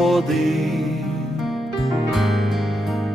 Господи,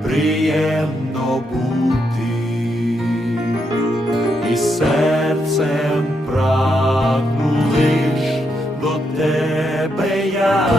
приємно бути, і серцем прагну лиш до тебе я.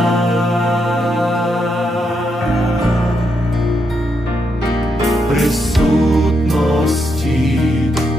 Присутності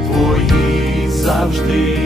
твої завжди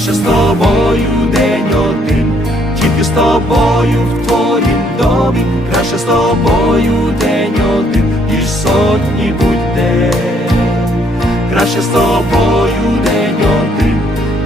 Краще з тобою день один, тільки з тобою в твоїм домі, краще з тобою день один, ніж сотні будь-де. Краще з тобою день один,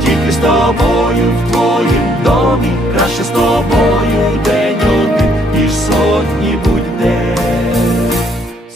тільки з тобою в твоїм домі, краще з тобою день один, ніж сотні будь-де.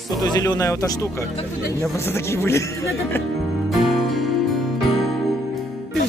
Вот эта зеленая вот эта штука. У меня просто такие были.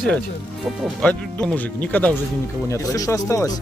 Взять, попробуй. А ну, мужик, никогда в жизни никого не отравил. Все, что осталось.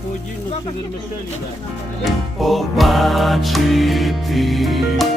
побачити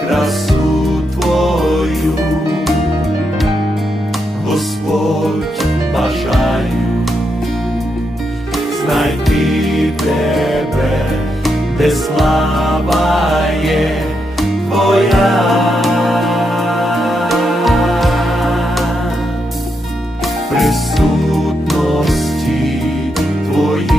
красу твою, Господь бажаю знайти тебе, де слава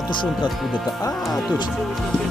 Наверное, выпала тушенка откуда-то. А, точно.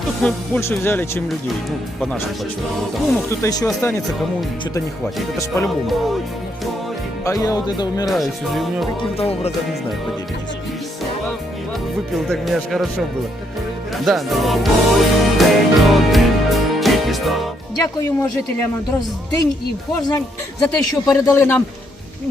Тут мы больше взяли, чем людей. Ну, по нашим подсчетам. Вот так. Ну, кто-то еще останется, кому что-то не хватит. Это ж по-любому. А я вот это умираю сижу, и у меня каким-то образом, не знаю, поделитесь. Выпил, так мне аж хорошо было. Да, да. День один, тільки з тобою. Дякуємо жителям Дроздинь і Позналь за те, що передали нам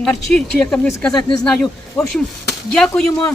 харчі, чи як там не сказати, не знаю. В общем, дякуємо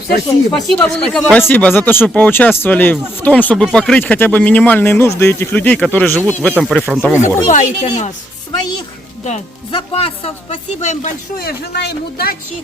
За все, спасибо велике вам. Спасибо за то, что поучаствовали в том, чтобы покрыть хотя бы минимальные нужды этих людей, которые живут в этом прифронтовом Не городе. забувайте нас. своих Да. запасов. Спасибо им большое. Желаем удачи,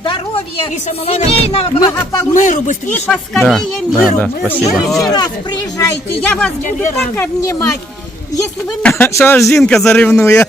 здоровья, И семейного мы- благополучия. миру быстрее. И поскорее Да, миру. да, да, В спасибо. следующий раз приезжайте. Я вас буду так обнимать. Если вы мне Что аж Зинка заревнуя.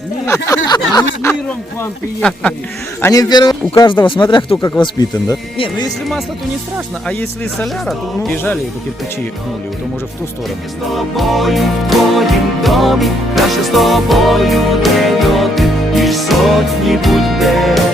Они первые... У каждого, смотря кто как воспитан, да? Не, ну если масло, то не страшно, а если соляра, то ну, приезжали, это кирпичи гнули, то может в ту сторону. з тобою в твоїм домі, краще з тобою день один, ніж сотні будь-де. Краще з тобою